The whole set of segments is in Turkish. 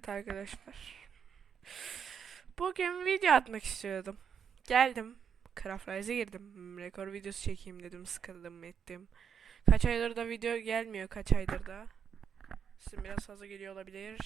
Evet arkadaşlar. Bugün video atmak istiyordum. Geldim. Craft girdim. Rekor videosu çekeyim dedim. Sıkıldım ettim. Kaç aydır da video gelmiyor. Kaç aydır da. Sizin biraz fazla geliyor olabilir.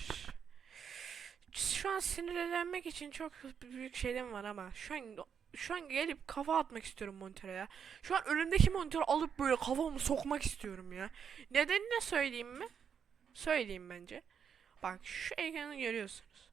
Şu an sinirlenmek için çok büyük şeylerim var ama şu an şu an gelip kafa atmak istiyorum monitöre ya. Şu an önümdeki monitörü alıp böyle kafamı sokmak istiyorum ya. Nedenini söyleyeyim mi? Söyleyeyim bence. Bak şu ekranı görüyorsunuz.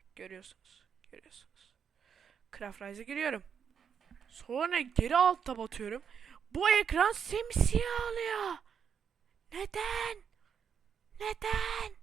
Bak görüyorsunuz. Görüyorsunuz. Craft Rise'e giriyorum. Sonra geri altta batıyorum. Bu ekran simsiyah oluyor. Neden? Neden?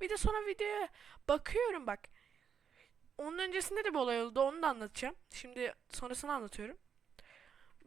Bir de sonra videoya bakıyorum bak. Onun öncesinde de bir olay oldu. Onu da anlatacağım. Şimdi sonrasını anlatıyorum.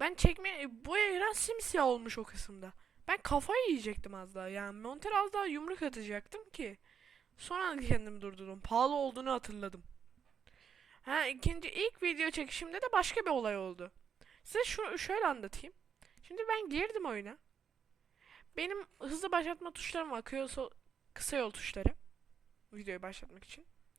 Ben çekme bu ekran simsiyah olmuş o kısımda. Ben kafayı yiyecektim az daha. Yani monitör az daha yumruk atacaktım ki. Sonra kendimi durdurdum. Pahalı olduğunu hatırladım. Ha ikinci ilk video çekişimde de başka bir olay oldu. Size şu şöyle anlatayım. Şimdi ben girdim oyuna. Benim hızlı başlatma tuşlarım var. Kısa, kısa yol tuşları. Videoyu başlatmak için.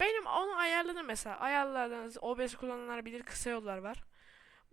Benim onu ayarladım mesela. Ayarlardan OBS kullananlar bilir kısa yollar var.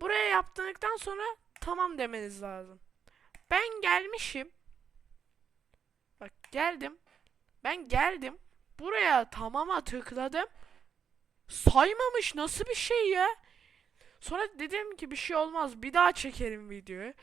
Buraya yaptıktan sonra tamam demeniz lazım. Ben gelmişim. Bak geldim. Ben geldim. Buraya tamama tıkladım. Saymamış nasıl bir şey ya? Sonra dedim ki bir şey olmaz. Bir daha çekerim videoyu.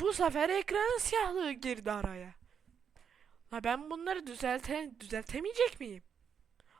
Bu sefer ekranın siyahlığı girdi araya. Ha ben bunları düzelte düzeltemeyecek miyim?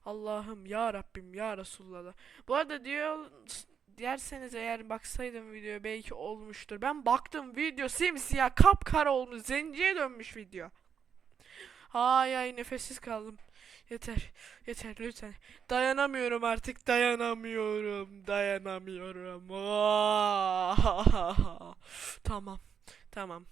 Allah'ım ya Rabbim ya Resulullah. Bu arada diyor derseniz eğer baksaydım videoya belki olmuştur. Ben baktım video simsiyah kapkara olmuş zenciye dönmüş video. Ay ay nefessiz kaldım. Yeter yeter lütfen. Dayanamıyorum artık dayanamıyorum dayanamıyorum. tamam tamam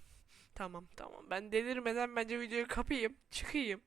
tamam tamam ben delirmeden bence videoyu kapayım çıkayım.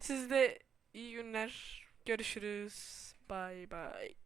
Siz de iyi günler görüşürüz. Bye bye.